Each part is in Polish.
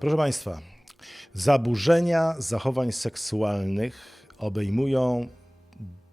Proszę Państwa, zaburzenia zachowań seksualnych obejmują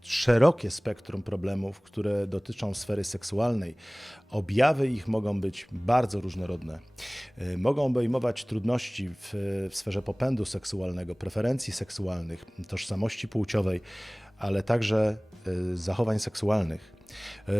szerokie spektrum problemów, które dotyczą sfery seksualnej. Objawy ich mogą być bardzo różnorodne. Y, Mogą obejmować trudności w, w sferze popędu seksualnego, preferencji seksualnych, tożsamości płciowej, ale także y, zachowań seksualnych. Y,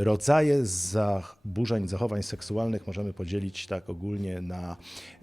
y, Rodzaje zaburzeń zachowań seksualnych możemy podzielić tak ogólnie na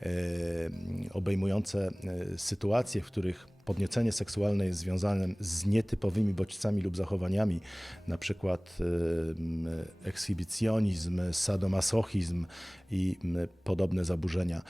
y, obejmujące sytuacje, w których podniecenie seksualne jest związane z nietypowymi bodźcami lub zachowaniami, na przykład y, ekshibicjonizm, sadomasochizm i podobne zaburzenia.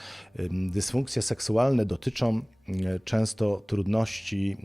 Dysfunkcje seksualne dotyczą y, często trudności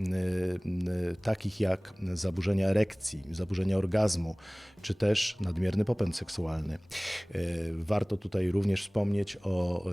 y, takich jak zaburzenia erekcji, zaburzenia orgazmu, czy też nadmierny popęd seksualny. Warto tutaj również wspomnieć o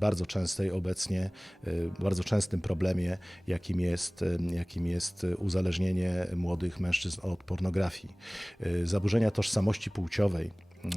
bardzo częstej obecnie, bardzo częstym problemie, jakim jest, jakim jest uzależnienie młodych mężczyzn od pornografii. Y, Zaburzenia tożsamości płciowej y,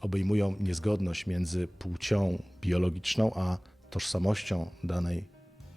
obejmują niezgodność między płcią biologiczną a tożsamością danej,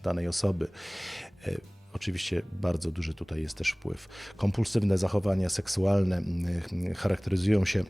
danej osoby. E, Oczywiście bardzo duży tutaj jest też wpływ. Kompulsywne zachowania seksualne charakteryzują się e,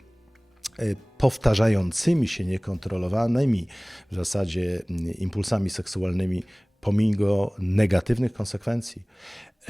powtarzającymi się niekontrolowanymi w zasadzie impulsami seksualnymi pomimo negatywnych konsekwencji.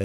E,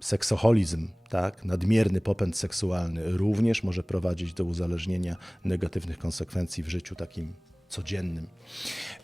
seksoholizm, tak, nadmierny popęd seksualny również może prowadzić do uzależnienia negatywnych konsekwencji w życiu takim codziennym.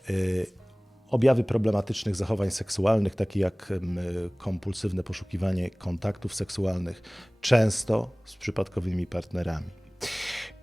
Y, Objawy problematycznych zachowań seksualnych, takie jak kompulsywne poszukiwanie kontaktów seksualnych, często z przypadkowymi partnerami.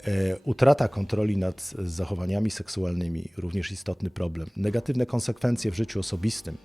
E, Utrata kontroli nad zachowaniami seksualnymi również istotny problem. Negatywne konsekwencje w życiu osobistym,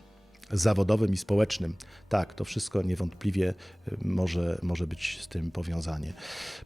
zawodowym i społecznym. Tak, to wszystko niewątpliwie y, może, może być z tym powiązanie,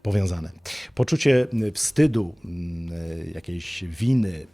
powiązane. Poczucie y, wstydu, y, jakiejś winy, y,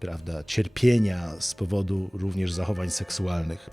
prawda, cierpienia z powodu również zachowań seksualnych.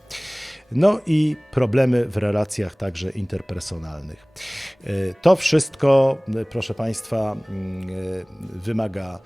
No i problemy w relacjach także interpersonalnych. To wszystko, proszę Państwa, wymaga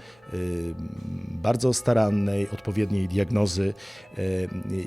bardzo starannej, odpowiedniej diagnozy.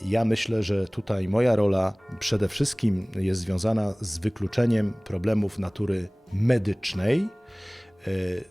Ja myślę, że tutaj moja rola przede wszystkim jest związana z wykluczeniem problemów natury medycznej, y,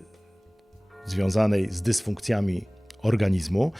związanej z dysfunkcjami organizmu.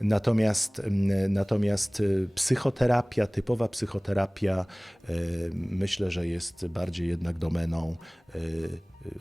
Natomiast, natomiast y, psychoterapia, typowa psychoterapia, y, myślę, że jest bardziej jednak domeną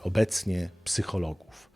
obecnie psychologów.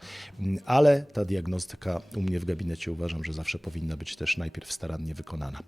Ale ta diagnostyka u mnie w gabinecie uważam, że zawsze powinna być też najpierw starannie wykonana.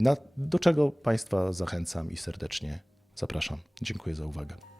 Na, do czego Państwa zachęcam i serdecznie zapraszam. Dziękuję za uwagę.